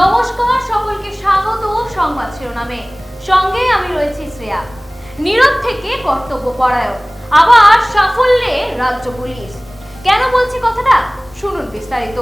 নমস্কার, সকলকে স্বাগত সংবাদ শিরোনামে। সঙ্গে আমি রয়েছি শ্রেয়া। নীরব থেকে কর্তব্য পরায়ণ, আবার সাফল্যে রাজ্য পুলিশ। কেন বলছি কথাটা? শুনুন বিস্তারিত।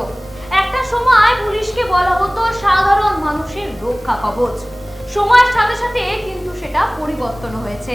একটা সময় পুলিশকে বলা হতো সাধারণ মানুষের রক্ষা কবচ। সময়ের সাথে সাথে কিন্তু সেটা পরিবর্তন হয়েছে।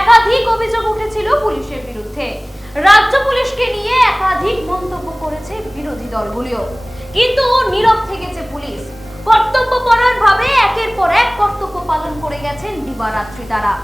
একাধিক অভিযোগ উঠেছিল পুলিশের বিরুদ্ধে। রাজ্য পুলিশকে নিয়ে একাধিক মন্তব্য করেছে বিরোধী দলগুলিও। কিন্তু নীরব থেকেছে গেছেন দিবারাত্রি তারা।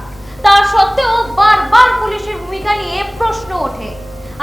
তা সত্ত্বেও বারবার পুলিশের ভূমিকা নিয়ে প্রশ্ন ওঠে।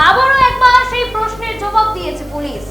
আবারও একবার সেই প্রশ্নের জবাব দিয়েছে পুলিশ।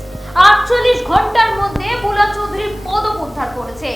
আটচল্লিশ ঘণ্টার মধ্যে বুলা চৌধুরীর পদক উদ্ধার করেছে।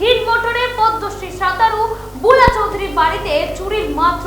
হিট মোটরে পদ্মশ্রী সাঁতারু বুলা চৌধুরীর বাড়িতে চুরির মাত্র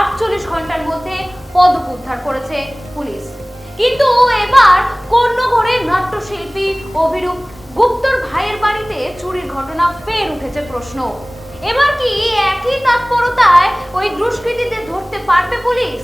আটচল্লিশ ঘণ্টার মধ্যে পদক উদ্ধার করেছে পুলিশ। কিন্তু এবার কর্ণঘরে নাট্যশিল্পী অভিরূপ গুপ্তর ভাইয়ের বাড়িতে চুরির ঘটনা ফের উঠেছে প্রশ্ন। এবার কি একই তৎপরতায় ওই দুষ্কৃতীদের ধরতে পারবে পুলিশ?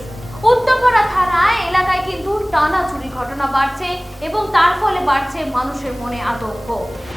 উত্তরপাড়া থানা এলাকায় কিন্তু টানা চুরি ঘটনা বাড়ছে এবং তার ফলে বাড়ছে মানুষের মনে আতঙ্ক।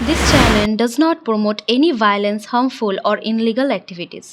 This channel does not promote any violence harmful or illegal activities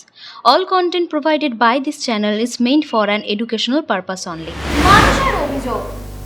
all content provided by this channel is meant for an educational purpose only মানুষের অভিযোগ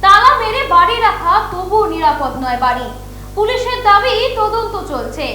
তালা মেরে বাড়ি রাখা তবু নিরাপদ নয় বাড়ি। পুলিশের দাবি তদন্ত চলছে।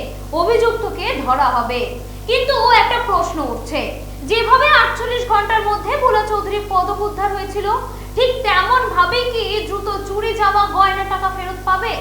অভিযুক্তকে ধরা হবে। কিন্তু একটা প্রশ্ন উঠছে। যেভাবে আটচল্লিশ ঘণ্টার মধ্যে ভোলা চৌধুরীর পদক উদ্ধার হয়েছিল, ঠিক তেমন ভাবে কি দ্রুত চুরি যাওয়া গয়না টাকা ফেরত পাবে?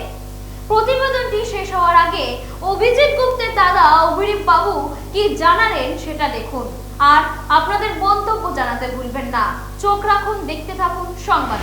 প্রতিবেদনটি শেষ হওয়ার আগে অভিজিৎ গুপ্তের দাদা অভিরীপ বাবু কি জানালেন সেটা দেখুন। আর আপনাদের মন্তব্য জানাতে ভুলবেন না। চোখ রাখুন, দেখতে থাকুন, সংবাদ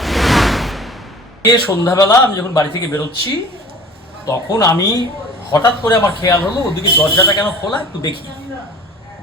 সন্ধ্যাবেলা আমি যখন বাড়ি থেকে বেরোচ্ছি, তখন আমি হঠাৎ করে আমার খেয়াল হলো, ওদিকে দরজাটা কেন খোলা একটু দেখি।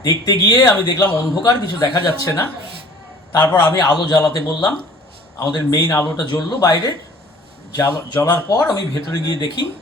দেখতে গিয়ে আমি দেখলাম অন্ধকার, কিছু দেখা যাচ্ছে না। তারপর আমি আলো জ্বালাতে বললাম, আমাদের মেইন আলোটা জ্বললো বাইরে। জ্বাল- জ্বলার পর আমি ভেতরে গিয়ে দেখি,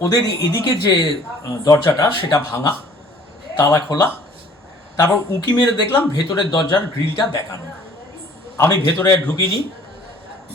ওদের এদিকের যে দরজাটা, সেটা ভাঙা, তালা খোলা। তারপর উঁকি মেরে দেখলাম ভেতরের দরজার গ্রিলটা বেঁকানো আমি ভেতরে ঢুকিনি,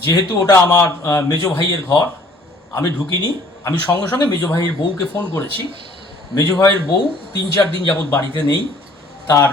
যেহেতু ওটা আমার মেজো ভাইয়ের ঘর আমি ঢুকিনি। আমি সঙ্গে সঙ্গে মেজো ভাইয়ের বউকে ফোন করেছি। মেজো ভাইয়ের বউ তিন চার দিন যাবৎ বাড়িতে নেই। তার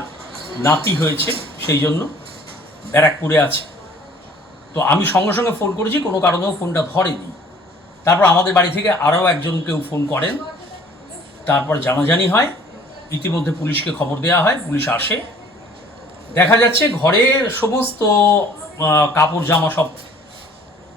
নাতি হয়েছে, সেই জন্য ব্যারাকপুরে আছে। তো আমি সঙ্গে সঙ্গে ফোন করেছি, কোনো কারণেও ফোনটা ধরেনি। তারপর আমাদের বাড়ি থেকে আরও একজন কেউ ফোন করেন। তারপর জানাজানি হয়। ইতিমধ্যে পুলিশকে খবর দেওয়া হয়, পুলিশ আসে। দেখা যাচ্ছে ঘরের সমস্ত কাপড় জামা সব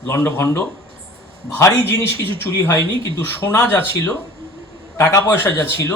লণ্ডভণ্ড। ভারী জিনিস কিছু চুরি হয়নি, কিন্তু সোনা যা ছিল টাকা পয়সা যা ছিল,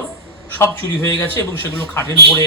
সব চুরি হয়ে গেছে এবং সেগুলো খাটের উপরে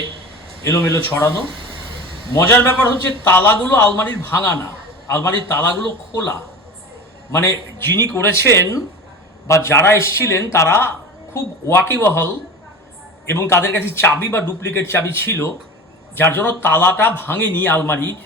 এলোমেলো ছড়ানো। মজার ব্যাপার হচ্ছে তালাগুলো আলমারির ভাঙা না, আলমারির তালাগুলো খোলা। মানে যিনি করেছেন বা যারা এসছিলেন, তারা খুব ওয়াকিবহল এবং তাদের কাছে চাবি বা ডুপ্লিকেট চাবি ছিল, যার জন্য তালাটা ভাঙেনি আলমারির।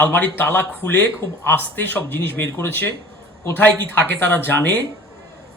আলমারির তালা খুলে খুব আস্তে সব জিনিস বের করেছে। কোথায় কি থাকে তারা জানে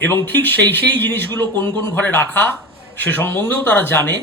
এবং ঠিক সেই সেই জিনিসগুলো কোন কোন ঘরে রাখা সে সম্বন্ধেও তারা জানে।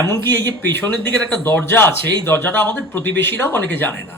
এমনকি এই যে পেছনের দিকের একটা দরজা আছে এই দরজাটা আমাদের প্রতিবেশীরাও অনেকে জানে না।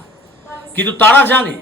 কিন্তু তারা জানে।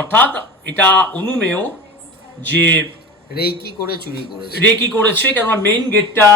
অর্থাৎ এটা অনুমেয় যে রেকি করে চুরি করেছে। রে কি করেছে কেননা মেইন গেটটা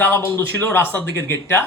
তালা বন্ধ ছিল রাস্তার দিকের গেটটা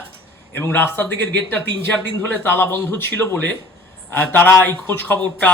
এবং রাস্তার দিকের গেটটা তিন চার দিন ধরে তালা বন্ধ ছিল বলে তারা এই খোঁজ খবরটা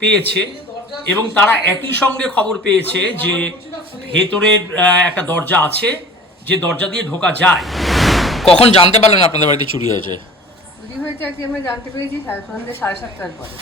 পেয়েছে। এবং তারা একই সঙ্গে খবর পেয়েছে যে ভেতরের একটা দরজা আছে যে দরজা দিয়ে ঢোকা যায়। কখন জানতে পারলেন আপনাদের বাড়িতে চুরি হয়েছে? চুরি হয়েছে আর কি আমি জানতে পেরেছি সন্ধ্যে সাড়ে সাতটার পরে।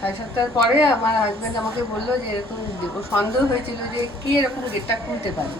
সাড়ে সাতটার পরে আমার হাজব্যান্ড আমাকে বলল যে এরকম ও সন্দেহ হয়েছিল যে কে এরকম গেটটা খুলতে পারে।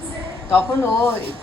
তখন ও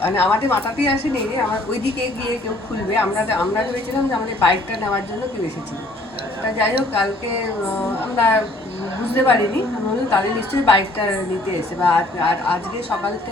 মানে আমাদের মাথাতেই আসেনি যে আমার ওইদিকে গিয়ে কেউ খুলবে। আমরা আমরা ভেবেছিলাম যে আমাদের বাইকটা নেওয়ার জন্য কেউ এসেছিল। তা যাই হোক কালকে আমরা বুঝতে পারিনি। আমি বললাম, তাহলে নিশ্চয়ই বাইকটা নিতে এসে বা আর আজকে সকালতে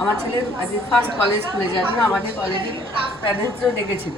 আমার ছেলে আজকে ফার্স্ট কলেজ খুলেছে এখন আমাদের কলেজের প্যারেন্টসও ডেকেছিল।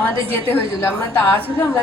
আমাদের যেতে হয়েছিল। আমরা তা ছিল, আমরা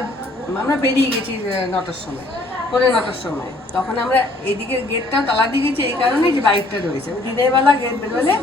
আমরা বেরিয়ে গেছি নটার সময় পরে নটার সময়। তখন আমরা এদিকে গেটটা তালা দিয়ে গেছি, এই কারণে যে বাইকটা রয়েছে। দিনের বেলা গেট বেরোলে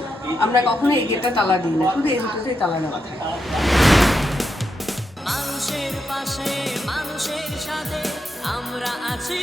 আমরা কখনো এই গেটটা তালা দিই না। শুধু এই দুটোতেই তালা দেওয়া থাকে। মানুষের পাশে, মানুষের সাথে আমরা আছি।